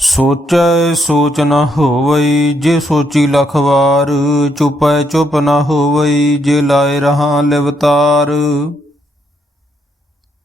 ਸੋਚੈ ਸੋਚ ਨ ਹੋਵਈ, ਜੇ ਸੋਚੀ ਲਖ ਵਾਰ, ਚੁਪੈ ਚੁਪ ਨ ਹੋਵਈ, ਜੇ ਲਾਏ ਰਹਾ ਲਿਵਤਾਰ।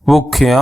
ਭੁਖਿਆ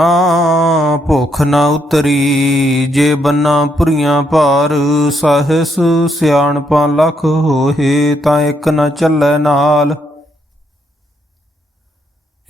ਭੁਖ ਨ ਉਤਰੀ, ਜੇ ਬੰਨਾ ਪੁਰੀਆਂ ਭਾਰ, ਸਹਸ ਸਿਆਣਪਾਂ ਲਖ ਹੋਏ ਤਾਂ ਇੱਕ ਨ ਚੱਲੈ ਨਾਲ।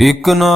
ਇਕ ਨਾ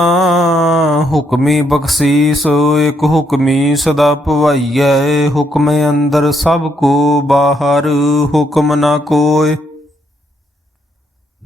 ਹੁਕਮੀ ਬਖਸ਼ੀਸ, ਇਕ ਹੁਕਮੀ ਸਦਾ ਭਵਾਈਐ ਹੁਕਮ ਅੰਦਰ ਸਭ ਕੋ ਬਾਹਰ, ਹੁਕਮ ਨਾ ਕੋਇ।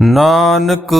ਨਾਨਕ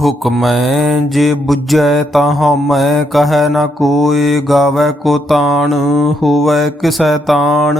ਹੁਕਮੈ ਜੇ 부ਜੈ ਤਾਂ ਹਮੈ ਕਹੈ ਨਾ ਕੋਇ। ਗਾਵੈ ਕੋ ਤਾਣ, ਹੋਵੈ ਕਿਸੈ ਤਾਣ।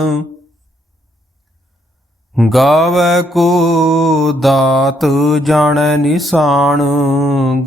ਗਾਵੈ ਕੋ ਦਾਤ ਜਾਣੈ ਨਿਸ਼ਾਨ,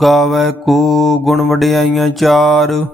ਗਾਵੈ ਕੋ ਗੁਣ ਵਡਿਆਈਆਂ ਚਾਰ।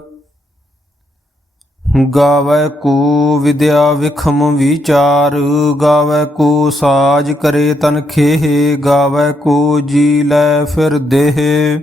ਗਾਵੈ ਕੋ ਵਿਦਿਆ ਵਿਖਮ ਵਿਚਾਰ, ਗਾਵੈ ਕੋ ਸਾਜ ਕਰੇ ਤਨ ਖੇਹ, ਗਾਵੈ ਕੋ ਜੀ ਲੈ ਫਿਰ ਦੇਹ।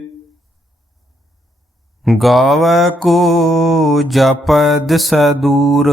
ਗਾਵੈ ਕੋ ਜਾਪੈ ਦਿਸੈ ਦੂਰ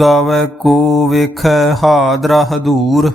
ਗਾਵੈ ਕੋ ਵੇਖੈ ਹਾਦਰਾ ਹਦੂਰ।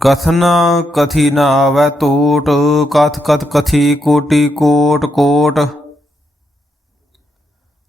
ਕਥਨਾ ਕਥੀ ਨਾ ਆਵੈ ਟੋਟ ਕਥ ਕਥ ਕਥੀ ਕੋਟੀ ਕੋਟ ਕੋਟ।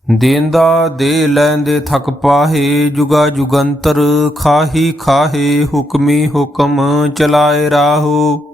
ਦੇਂਦਾ ਦੇ ਲੈਂਦੇ ਥਕ ਪਾਹੇ, ਜੁਗਾ ਜੁਗੰਤਰ, ਖਾਹੀ ਖਾਹੇ ਹੁਕਮੀ ਹੁਕਮ ਚਲਾਏ ਰਾਹੋ।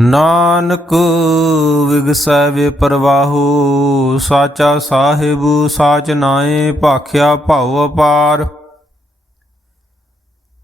ਨਾਨਕ ਵਿਗਸੈ ਵੇ ਪਰਵਾਹੋ, ਸਾਚਾ ਸਾਹਿਬ ਸਾਚ ਨਾਏ ਭਾਖਿਆ ਭਾਉ ਅਪਾਰ।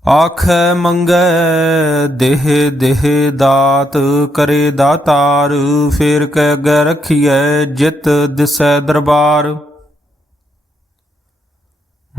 ਆਖੈ ਮੰਗੈ ਦੇਹ ਦੇਹ ਦਾਤ, ਕਰੇ ਦਾਤਾਰ, ਫੇਰ ਕੈ ਅਗੇ ਰਖੀਐ ਜਿਤ ਦਿਸੈ ਦਰਬਾਰ।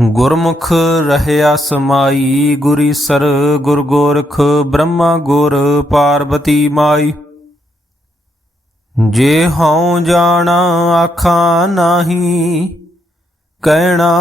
ਗੁਰਮੁਖ ਰਹਿਆ ਸਮਾਈ ਗੁਰੀਸਰ ਗੁਰ ਗੋਰਖ, ਬ੍ਰਹਮਾ ਗੁਰ ਪਾਰਬਤੀ ਮਾਈ। ਜੇ ਹਉ ਜਾਣਾ ਆਖਾਂ ਨਾਹੀ, ਕਹਿਣਾ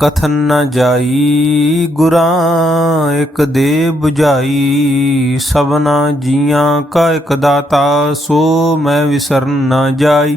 ਕਥਨ ਨ ਜਾਈ, ਗੁਰਾਂ ਇਕ ਦੇ 부ਝਾਈ ਸਭਨਾ ਜੀਆਂ ਕਾ ਇੱਕ ਦਾਤਾ, ਸੋ ਮੈਂ ਵਿਸਰਨ ਨਾ ਜਾਈ।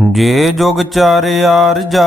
ਜੇ ਜੁਗ ਚਾਰਿਆਰ ਜਾ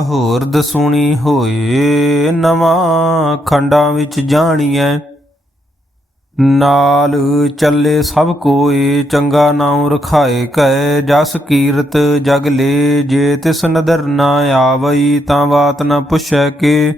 ਹੋਰ ਦਸੂਣੀ ਹੋਏ ਨਵਾਂ ਖੰਡਾਂ ਵਿੱਚ ਜਾਣੀਐ। ਨਾਲ ਚੱਲੇ ਸਭ ਕੋਏ, ਚੰਗਾ ਨਾਉ ਰਖਾਏ ਕੈ, ਜਸ ਕੀਰਤ ਜਗ ਲੇ, ਜੇ ਤਿਸ ਨਦਰ ਨਾ ਆਵਈ ਤਾਂ ਬਾਤ ਨਾ ਪੁੱਛੈ ਕੇ।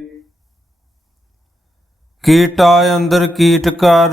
ਕੀਟਾ ਅੰਦਰ ਕੀਟ ਕਰ,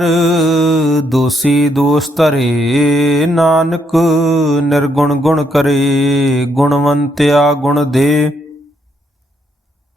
ਦੋਸੀ ਦੋਸ ਧਰੇ ਨਾਨਕ, ਨਿਰਗੁਣ ਗੁਣ ਕਰੇ, ਗੁਣਵੰਤਿਆ ਗੁਣ ਦੇ।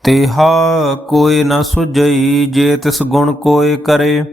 ਤੇਹਾ ਕੋਈ ਨ ਸੁਝਈ, ਜੇ ਤਿਸ ਗੁਣ ਕੋਏ ਕਰੇ।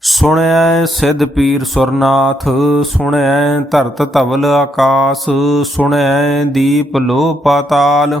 ਸੁਣਿਐ ਸਿੱਧ ਪੀਰ ਸੁਰਨਾਥ ਸੁਣਿਐ ਧਰਤ ਧਵਲ ਆਕਾਸ ਸੁਣਿਐ ਦੀਪ ਲੋ ਪਾਤਾਲ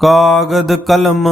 ਕਾਗਦ ਕਲਮ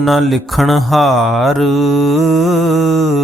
ਨਾ ਲਿਖਣ ਹਾਰ,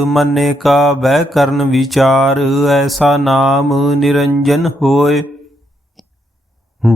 ਮੰਨੇ ਕਾ ਬਹਿ ਕਰਨ ਵਿਚਾਰ, ਐਸਾ ਨਾਮ ਨਿਰੰਜਨ ਹੋਏ।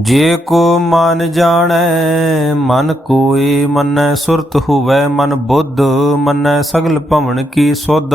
ਜੇ ਕੋ ਮਨ ਜਾਣੈ, ਮਨ ਕੋਏ, ਮੰਨੈ ਸੁਰਤ ਹੋਵੈ ਮਨ ਬੁੱਧ, ਮੰਨੈ ਸਗਲ ਭਵਨ ਕੀ ਸੁਧ।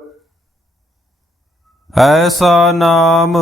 ਐਸਾ ਨਾਮ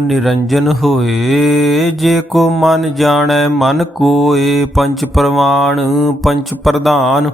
ਨਿਰੰਜਨ ਹੋਏ, ਜੇ ਕੋ ਮਨ ਜਾਣੈ, ਮਨ ਕੋਏ ਪੰਚ ਪ੍ਰਮਾਣ ਪੰਚ ਪ੍ਰਧਾਨ।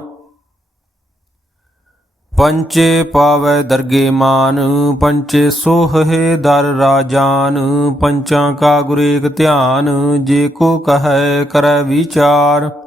ਪੰਚੇ ਪਾਵੈ ਦਰਗੇ ਮਾਨ, ਪੰਚੇ ਸੋਹੇ ਦਰ ਰਾਜਾਨ, ਪੰਚਾਂ ਕਾ ਗੁਰੇਕ ਧਿਆਨ, ਜੇ ਕੋ ਕਹੈ, ਕਰੈ ਵਿਚਾਰ।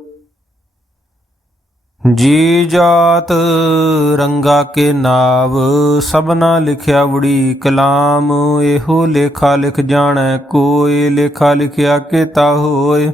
ਜੀ ਜਾਤ ਰੰਗਾ ਕੇ ਨਾਵ, ਸਭਨਾ ਲਿਖਿਆ ਉੜੀ ਕਲਾਮ, ਇਹੋ ਲੇਖਾ ਲਿਖ ਜਾਣੈ ਕੋਈ ਲੇਖਾ ਲਿਖਿਆ ਕੇਤਾ ਹੋਏ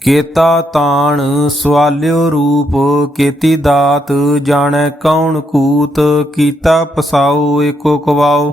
ਕੇਤਾ ਤਾਣ ਸਵਾਲਿਓ ਰੂਪ, ਕੇਤੀ ਦਾਤ ਜਾਣੈ ਕੌਣ ਕੂਤ, ਕੀਤਾ ਪਸਾਓ ਏਕੋ ਕਵਾਉ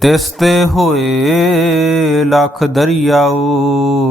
ਤਿਸ ਤੇ ਹੋਏ ਲੱਖ ਦਰਿਆਉ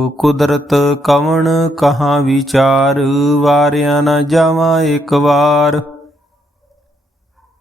ਕੁਦਰਤ ਕਵਣ ਕਹਾਂ ਵਿਚਾਰ, ਵਾਰਿਆ ਨਾ ਜਾਵਾਂ ਇੱਕ ਵਾਰ।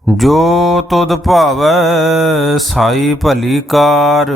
ਜੋ ਤੁਧ ਭਾਵੈ ਸਾਈ ਭਲੀ ਕਾਰ,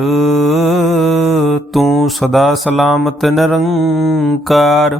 ਤੂੰ ਸਦਾ ਸਲਾਮਤ ਨਿਰੰਕਾਰ।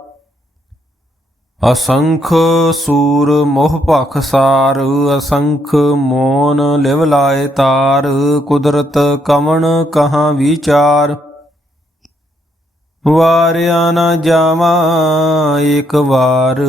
ਅਸੰਖ ਸੂਰ ਮੋਹ ਭਖ ਸਾਰ, ਅਸੰਖ ਮੋਨ ਲਿਵ ਲਾਏ ਤਾਰ, ਕੁਦਰਤ ਕਵਣ ਕਹਾਂ ਵਿਚਾਰ। ਵਾਰਿਆ ਨਾ ਜਾਵਾਂ, ਇੱਕ ਵਾਰ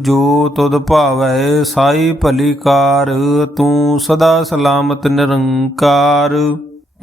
ਜੋ ਤੁਧ ਭਾਵੈ ਸਾਈ ਭਲੀ ਕਾਰ, ਤੂੰ ਸਦਾ ਸਲਾਮਤ ਨਿਰੰਕਾਰ।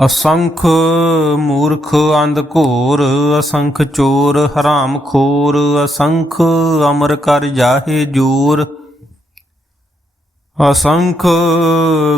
ਅਸੰਖ ਮੂਰਖ ਅੰਧ ਘੋਰ, ਅਸੰਖ ਚੋਰ ਹਰਾਮ ਖੋਰ, ਅਸੰਖ ਅਮਰ ਕਰ ਜਾਹੇ ਜੋਰ। ਅਸੰਖ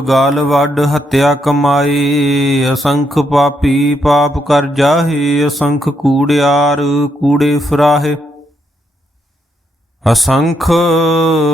ਗਾਲ ਵੱਡ ਹੱਤਿਆ ਕਮਾਏ, ਅਸੰਖ ਪਾਪੀ ਪਾਪ ਕਰ ਜਾਹੇ, ਅਸੰਖ ਕੂੜਿਆਰ ਕੂੜੇ ਫਰਾਹੇ। ਅਸੰਖ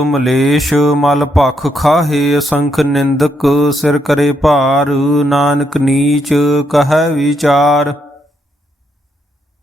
ਮਲੇਸ਼ ਮਲ ਭਖ ਖਾਹੇ, ਅਸੰਖ ਨਿੰਦਕ ਸਿਰ ਕਰੇ ਭਾਰ, ਨਾਨਕ ਨੀਚ ਕਹੈ ਵਿਚਾਰ।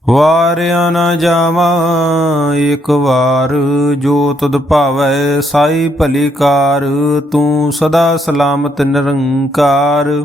ਵਾਰਿਆ ਨਾ ਜਾਵਾਂ ਇੱਕ ਵਾਰ, ਜੋ ਤੁਧ ਭਾਵੈ ਸਾਈ ਭਲੀ ਕਾਰ, ਤੂੰ ਸਦਾ ਸਲਾਮਤ ਨਿਰੰਕਾਰ।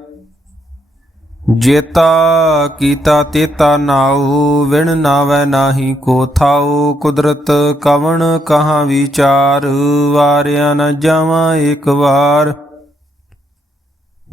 ਜੇਤਾ ਕੀਤਾ ਤੇਤਾ ਨਾਉ, ਵਿਣ ਨਾਵੈ ਨਾਹੀ ਕੋ ਥਾਉ, ਕੁਦਰਤ ਕਵਣ ਕਹਾਂ ਵਿਚਾਰ, ਵਾਰਿਆ ਨ ਜਾਵਾਂ ਇੱਕ ਵਾਰ।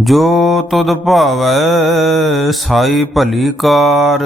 ਜੋ ਤੁਧ ਭਾਵੈ ਸਾਈ ਭਲੀ ਕਾਰ,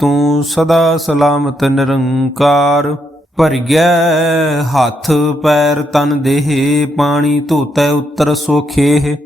ਤੂੰ ਸਦਾ ਸਲਾਮਤ ਨਿਰੰਕਾਰ। ਭਰਿਐ ਹੱਥ ਪੈਰ ਤਨ ਦੇਹ, ਪਾਣੀ ਧੋਤੈ ਉੱਤਰ ਸੋਖੇ।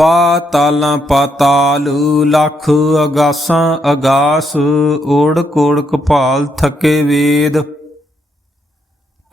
ਪਾਤਾਲਾਂ ਪਾਤਾਲ, ਲੱਖ ਅਗਾਸਾਂ ਅਗਾਸ ਓੜ ਕੋੜ ਕਪਾਲ ਥਕੇ ਵੇਦ।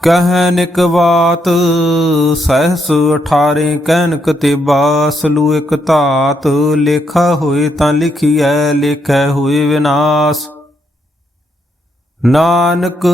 ਕਹਿਨ ਇਕ ਬਾਤ, ਸਹਸ 18 ਕਹਿਨਕ ਤੇ ਬਾਸਲੂ ਇਕ ਧਾਤ, ਲੇਖਾ ਹੋਏ ਤਾਂ ਲਿਖੀਐ, ਲੇਖੈ ਹੋਏ ਵਿਨਾਸ਼। ਨਾਨਕ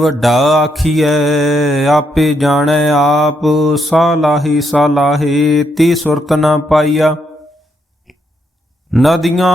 ਵੱਡਾ ਆਖੀਐ, ਆਪੇ ਜਾਣੈ ਆਪ, ਸਾਲਾਹੀ ਸਾਲਾਹੇ, ਤੀ ਸੁਰਤ ਨਾ ਪਾਈਆ। ਨਦੀਆਂ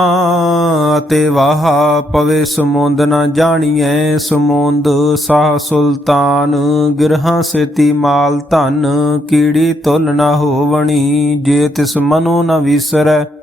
ਅਤੇ ਵਾਹ ਪਵੇ ਸਮੁੰਦ ਨਾ ਜਾਣੀਐ, ਸਮੁੰਦ ਸਾਹ ਸੁਲਤਾਨ, ਗਿਰਹਾਂ ਸੇਤੀ ਮਾਲ ਧਨ, ਕੀੜੀ ਤੁਲ ਨਾ ਹੋਵਣੀ, ਜੇ ਤਿਸ ਮਨੋ ਨਾ ਵਿਸਰੈ।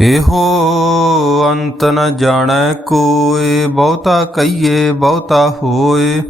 ਇਹੋ ਅੰਤ ਨ ਜਾਣੈ ਕੋਏ, ਬਹੁਤਾ ਕਹੀਏ, ਬਹੁਤਾ ਹੋਏ।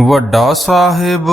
ਵੱਡਾ ਸਾਹਿਬ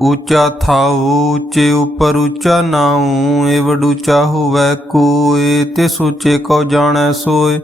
ਉੱਚਾ ਥਾਉ, ਉੱਚੇ ਉਪਰ ਉੱਚਾ ਨਾਉ ਏ ਉੱਚਾ ਹੋਵੈ ਕੋਏ, ਤੇ ਸੋਚੇ ਕੋ ਜਾਣੈ ਸੋਏ।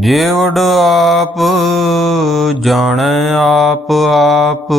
ਜੇ ਆਪ ਜਾਣੈ ਆਪ ਆਪ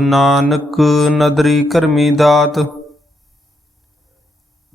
ਨਾਨਕ ਨਦਰੀ ਕਰਮੀ ਦਾਤ।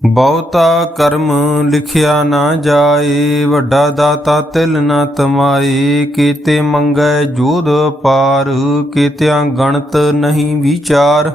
ਬਹੁਤਾ ਕਰਮ ਲਿਖਿਆ ਨਾ ਜਾਏ, ਵੱਡਾ ਦਾਤਾ ਤਿਲ ਨਾ ਤਮਾਏ, ਕੀਤੇ ਮੰਗੈ ਜੋਧ ਪਾਰ, ਕੀਤਿਆਂ ਗਣਤ ਨਹੀਂ ਵਿਚਾਰ।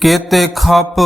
ਕੀਤੇ ਖਪ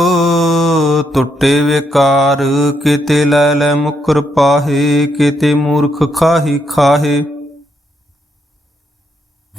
ਟੁੱਟੇ ਵਿਕਾਰ, ਕੀਤੇ ਲੈ ਲੈ ਮੁਕਰ ਪਾਹੇ, ਕੀਤੇ ਮੂਰਖ ਖਾਹੀ ਖਾਹੇ।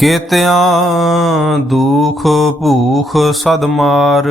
ਕੇਤਿਆਂ ਦੁਖ ਭੂਖ ਸਦਮਾਰ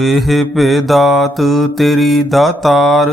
ਇਹ ਭੇਦਾਤ ਤੇਰੀ ਦਾਤਾਰ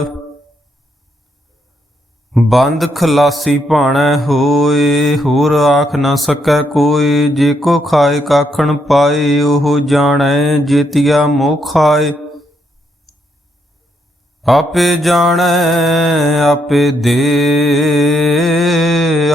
ਬੰਦ ਖਲਾਸੀ ਭਾਣੈ ਹੋਏ, ਹੋਰ ਆਖ ਨਾ ਸਕੈ ਕੋਈ ਜੇ ਕੋ ਖਾਏ ਕਾਖਣ ਪਾਏ, ਉਹ ਜਾਣੈ ਜੇਤੀਆ ਮੋਹ ਖਾਏ। ਆਪੇ ਜਾਣੈ, ਆਪੇ ਦੇ।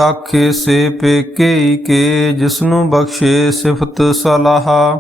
ਆਖੇ ਸੇ ਪੇਕੇ ਕੇ, ਜਿਸਨੂੰ ਬਖਸ਼ੇ ਸਿਫਤ ਸਲਾਹ।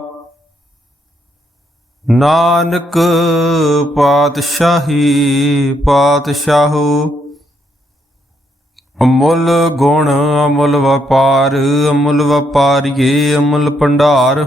ਨਾਨਕ ਪਾਤਸ਼ਾਹੀ ਪਾਤਸ਼ਾਹੋ, ਅਮੁੱਲ ਗੁਣ ਅਮੁੱਲ ਵਪਾਰ, ਅਮੁੱਲ ਵਪਾਰੀਏ, ਅਮੁੱਲ ਭੰਡਾਰ।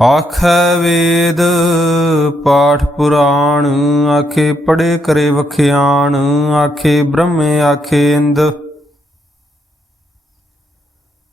ਆਖੈ ਵੇਦ, ਪਾਠ ਪੁਰਾਣ, ਆਖੇ ਪੜੇ ਕਰੇ ਵਖਿਆਣ, ਆਖੇ ਬ੍ਰਹਮੇ, ਆਖੇ ਇੰਦ।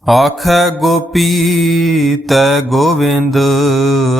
ਆਖੈ ਗੋਪੀ, ਤੈ ਗੋਵਿੰਦ,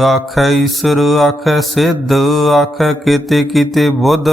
ਆਖੈ ਈਸ਼ਰ, ਆਖੈ ਸਿੱਧ, ਆਖੈ ਕੀਤੇ ਕੀਤੇ ਬੁੱਧ।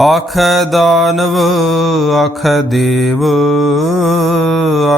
ਆਖੈ ਦਾਨਵ, ਆਖੈ ਦੇਵ,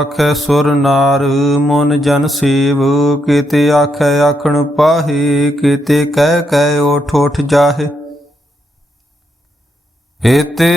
ਆਖੈ ਸੁਰ ਨਾਰ ਮਨ ਜਨ ਸੇਵ, ਕੀਤੇ ਆਖੈ ਆਖਣ ਪਾਹੇ, ਕੀਤੇ ਕਹਿ ਕਹਿ ਓਠ ਓਠ ਜਾਹੇ। ਏਤੇ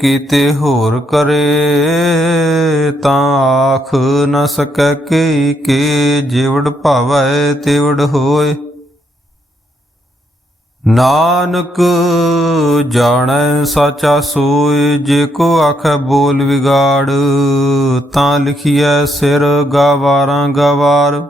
ਕੀਤੇ ਹੋਰ ਕਰੇ, ਤਾਂ ਆਖ ਨ ਸਕੈ ਕੇ ਕੇ ਜਿਵੜ ਭਾਵੈ ਤਿਵੜ ਹੋਏ। ਨਾਨਕ ਜਾਣੈ ਸਾਚਾ ਸੋਏ, ਜੇ ਕੋ ਆਖੈ ਬੋਲ ਵਿਗਾੜ, ਤਾਂ ਲਿਖੀਐ ਸਿਰ ਗਾਵਾਰਾਂ ਗਵਾਰ।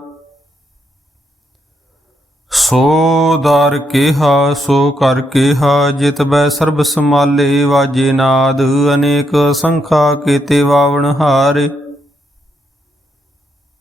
ਸੋ ਦਰ ਕਿਹਾ, ਸੋ ਕਰ ਕਿਹਾ, ਜਿਤ ਬੈ ਸਰਬ ਸਮਾਲੇ ਵਾਜੇ ਨਾਦ, ਅਨੇਕ ਸੰਖਾ ਕੀਤੇ ਵਾਵਣ ਹਾਰੇ।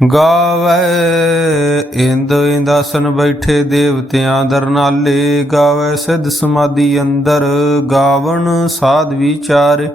ਗਾਵੇ ਇੰਦ ਇੰਦਾਸਨ ਬੈਠੇ ਦੇਵਤਿਆਂ ਦਰਨਾਲੇ ਗਾਵੇ ਸਿੱਧ ਸਮਾਧੀ ਅੰਦਰ, ਗਾਵਣ ਸਾਧ ਵਿਚਾਰੇ।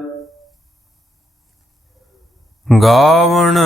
ਗਾਵਣ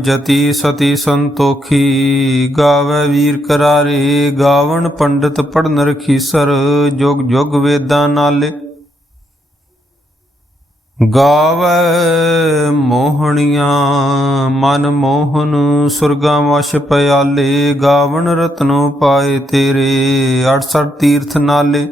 ਜਤੀ ਸਤੀ ਸੰਤੋਖੀ, ਗਾਵੇ ਵੀਰ ਕਰਾਰੇ, ਗਾਵਣ ਪੰਡਤ ਪੜਨ ਰਖੀਸਰ ਜੁਗ ਜੁਗ ਵੇਦਾਂ ਨਾਲੇ। ਗਾਵੇ ਮੋਹਣੀਆਂ, ਮਨ ਮੋਹਨ, ਸੁਰਗਾਂ ਵਸ਼ ਪਿਆਲੇ, ਗਾਵਣ ਰਤਨੋ ਪਾਏ ਤੇਰੇ 68 ਤੀਰਥ ਨਾਲੇ।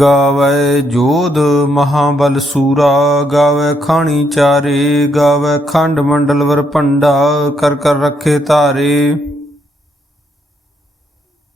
ਗਾਵੈ ਜੋਧ ਮਹਾਬਲ ਸੂਰਾ, ਗਾਵੈ ਖਾਣੀ ਚਾਰੇ, ਗਾਵੈ ਖੰਡ ਮੰਡਲ ਵਰ ਭੰਡਾ ਕਰ ਕਰ ਰੱਖੇ ਧਾਰੇ।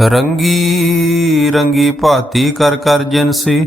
ਰੰਗੀ ਰੰਗੀ ਭਾਤੀ ਕਰ ਕਰ ਜਿਨਸੀ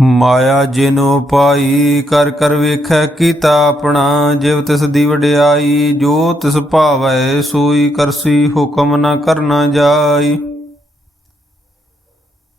ਮਾਇਆ ਜਿਨੋ ਪਾਈ ਕਰ ਕਰ ਵੇਖੈ ਕੀਤਾ ਆਪਣਾ, ਜਿਵ ਤਿਸ ਦੀ ਵਡਿਆਈ, ਜੋ ਤਿਸ ਭਾਵੈ ਸੋਈ ਕਰਸੀ ਹੁਕਮ ਨਾ ਕਰਨਾ ਜਾਈ।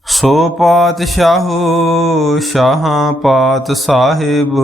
ਸੋ ਪਾਤ ਪਾਤਸ਼ਾਹੋ, ਸ਼ਾਹਾਂ ਪਾਤ ਸਾਹਿਬ,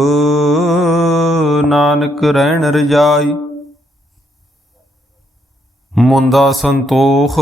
ਨਾਨਕ ਰਹਿਣ ਰਜਾਈ। ਮੁੰਦਾ ਸੰਤੋਖ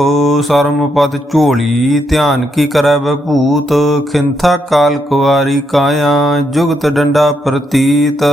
ਸਰਮ ਪਦ ਝੋਲੀ, ਧਿਆਨ ਕੀ ਕਰੈ ਬਭੂਤ ਖਿੰਥਾ ਕਾਲ ਕੁਵਾਰੀ ਕਾਇਆ, ਜੁਗਤ ਡੰਡਾ ਪ੍ਰਤੀਤ।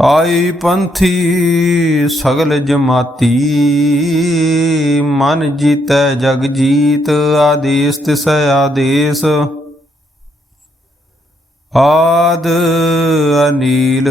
ਆਈ ਪੰਥੀ ਸਗਲ ਜਮਾਤੀ, ਮਨ ਜੀਤੈ ਜਗ ਜੀਤ, ਆਦੇਸ ਤਿਸ ਆਦੇਸ। ਆਦ ਅਨੀਲ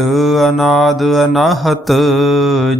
ਅਨਾਦ ਅਨਾਹਤ,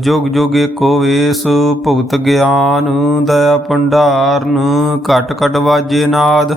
ਜੁਗ ਜੁਗ ਏਕੋ ਵੇਸ ਭੁਗਤ ਗਿਆਨ, ਦਇਆ ਭੰਡਾਰਨ, ਘਟ ਘਟ ਵਾਜੇ ਨਾਦ।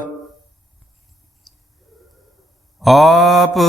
ਆਪ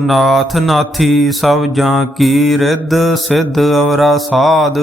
ਨਾਥ ਨਾਥੀ ਸਭ ਜਾਂ ਕੀ ਰਿੱਧ ਸਿੱਧ ਅਵਰਾ ਸਾਧ।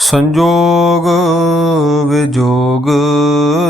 ਸੰਜੋਗ ਵਿਜੋਗ,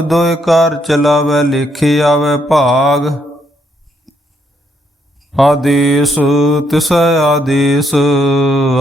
ਦੋਇ ਕਾਰ ਚਲਾਵੇ, ਲਿਖੇ ਆਵੇ ਭਾਗ। ਆਦੇਸ ਤਿਸ ਆਦੇਸ,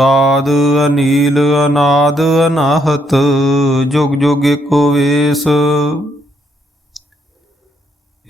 ਆਦ ਅਨੀਲ, ਅਨਾਦ ਅਨਾਹਤ, ਜੁਗ ਜੁਗ ਏਕੋ ਵੇਸ।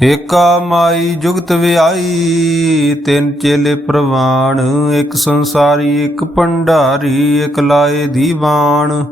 ਏਕਾ ਮਾਈ ਜੁਗਤ ਵਿਆਈ, ਤਿੰਨ ਚੇਲੇ ਪ੍ਰਵਾਣ, ਇੱਕ ਸੰਸਾਰੀ, ਇੱਕ ਭੰਡਾਰੀ, ਇੱਕ ਲਾਏ ਦੀਵਾਨ।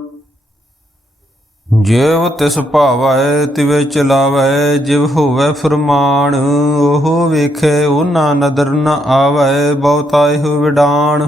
ਜਿਵ ਤਿਸ ਭਾਵੈ, ਤਿਵੇ ਚਲਾਵੈ, ਜਿਵ ਹੋਵੈ ਫਰਮਾਨ। ਉਹ ਵੇਖੇ, ਉਹਨਾਂ ਨਦਰ ਨ ਆਵੈ, ਬਹੁਤਾ ਹੋ ਵਿਡਾਣ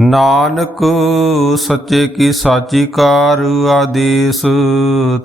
ਨਾਨਕ ਸੱਚੇ ਕੀ ਸਾਚੀ ਕਾਰ ਆਦੇਸ,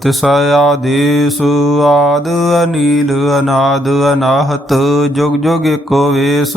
ਤਿਸ ਆਦੇਸ ਆਦ ਅਨੀਲ ਅਨਾਦ ਅਨਾਹਤ, ਜੁਗ ਜੁਗ ਏਕੋ ਵੇਸ।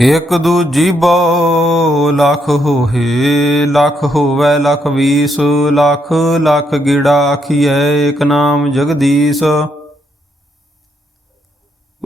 ਇਕ ਦੂਜੀ ਬੋ ਲੱਖ ਹੋਏ ਲੱਖ ਹੋਵੇ ਲੱਖ ਵੀਸ, ਲੱਖ ਲੱਖ ਗਿੜਾ ਆਖੀਐ ਇਕ ਨਾਮ ਜਗਦੀਸ਼।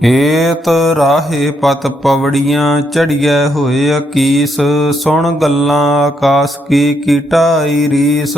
ਏਤ ਰਾਹੇ ਪਤ ਪਵੜੀਆਂ ਚੜੀਐ ਹੋਏ ਅਕੀਸ, ਸੁਣ ਗੱਲਾਂ ਆਕਾਸ ਕੀ ਕੀਟਾਈ ਰੀਸ।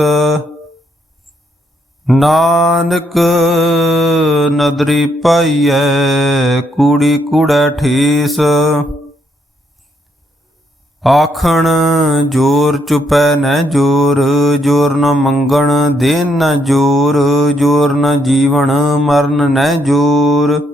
ਨਾਨਕ ਨਦਰੀ ਪਾਈਐ, ਕੂੜੀ ਕੂੜਾ ਠੀਸ। ਆਖਣ, ਜੋਰ ਚੁਪੈ ਨ ਜੋਰ ਜੋਰ ਨ ਮੰਗਣ, ਦੇਨ ਨ ਜੋਰ ਜੋਰ ਨ ਜੀਵਨ, ਮਰਨ ਨ ਜੋਰ।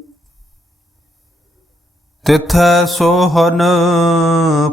ਤਿਥੈ ਸੋਹਨ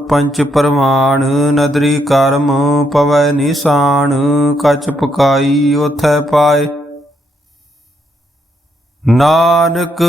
ਪੰਚ ਪਰਮਾਨ ਨਦਰੀ ਕਰਮ ਪਵੈ ਨਿਸ਼ਾਨ, ਕਚ ਪਕਾਈ ਉਥੈ ਪਾਏ। ਨਾਨਕ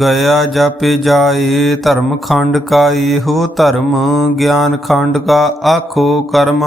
ਗਿਆ ਜਾਪੇ ਜਾਏ, ਧਰਮ ਖੰਡ ਕਾ ਇਹੋ ਧਰਮ, ਗਿਆਨ ਖੰਡ ਕਾ ਆਖੋ ਕਰਮ।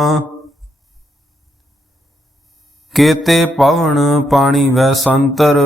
ਕੇਤੇ ਪਵਨ ਪਾਣੀ ਵੈ ਸੰਤਰ,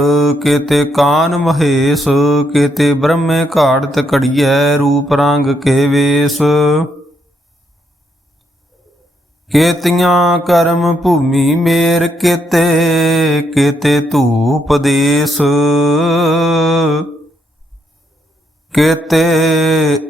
ਕੇਤੇ ਕਾਨ ਮਹੇਸ਼, ਕੇਤੇ ਬ੍ਰਹਮੇ ਘਾੜਤ ਘੜੀਐ, ਰੂਪ ਰੰਗ ਕੇ ਵੇਸ। ਕੇਤੀਆਂ ਕਰਮ ਭੂਮੀ ਮੇਰ ਕੇਤੇ ਕੇਤੇ ਧੂਪ ਦੇਸ। ਕੇਤੇ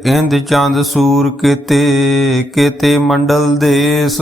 ਇੰਦ ਚੰਦ ਸੂਰ ਕੇਤੇ ਕੇਤੇ ਮੰਡਲ ਦੇਸ।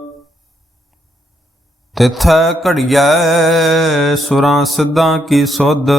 ਤਿਥੈ ਘੜੀਐ ਸੁਰਾਂ ਸਿੱਧਾਂ ਕੀ ਸੁਧ,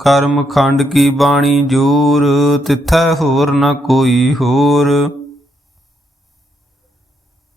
ਕਰਮ ਖੰਡ ਕੀ ਬਾਣੀ ਜੂਰ, ਤਿਥੈ ਹੋਰ ਨਾ ਕੋਈ ਹੋਰ।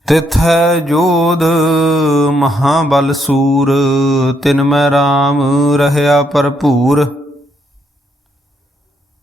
ਤਿਥੈ ਜੋਧ ਮਹਾਬਲ ਸੂਰ, ਤਿਨ ਮੈਂ RAM ਰਹਿਆ ਭਰਪੂਰ।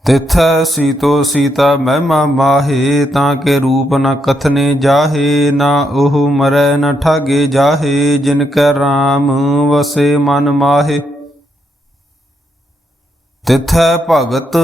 ਤਿਥੈ ਸੀਤੋ ਸੀਤਾ ਮਹਿਮਾ ਮਾਹੇ, ਤਾਂ ਕੇ ਰੂਪ ਨ ਕਥਨੇ ਜਾਹੇ, ਨਾ ਉਹ ਮਰੈ ਨ ਠਾਗੇ ਜਾਹੇ, ਜਿਨ ਕੈ RAM ਵਸੇ ਮਨ ਮਾਹੇ। ਤਿਥੈ ਭਗਤ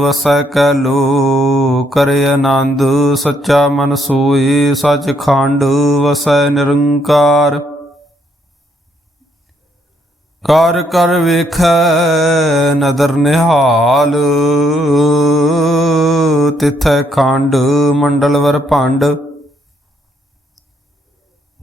ਵਸੈ ਕੈ ਲੋ ਕਰੇ ਆਨੰਦ ਸੱਚਾ ਮਨ ਸੋਏ, ਸਚ ਖੰਡ ਵਸੈ ਨਿਰੰਕਾਰ। ਕਰ ਕਰ ਵੇਖੈ ਨਦਰ ਨਿਹਾਲ। ਤਿਥੈ ਖੰਡ ਮੰਡਲ ਵਰ ਭੰਡ।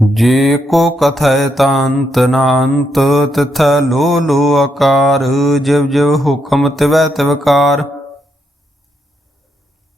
ਜੇ ਕੋ ਕਥੈ ਤਾਂਤ ਨਾੰਤ, ਤਿਥੈ ਲੋ ਲੋ ਆਕਾਰ। ਜਿਵ ਜਿਵ ਹੁਕਮ ਤਿਵੈ ਤਿਵਕਾਰ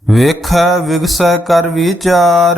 ਵੇਖੈ ਵਿਗਸੈ ਕਰ ਵਿਚਾਰ,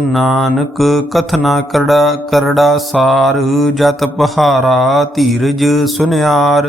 ਨਾਨਕ ਕਥਨਾ ਕਰੜਾ ਕਰੜਾ ਸਾਰ, ਜਤ ਪਹਾਰਾ ਧੀਰਜ ਸੁਨਿਆਰ।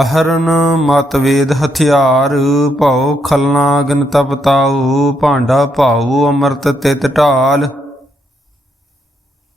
ਅਹਰਨ ਮਤਵੇਦ ਹਥਿਆਰ, ਭਉ ਖਲਨਾ ਅਗਨ ਤਪਤਾਉ ਭਾਂਡਾ ਭਾਉ ਅੰਮ੍ਰਿਤ ਤਿਤ ਢਾਲ।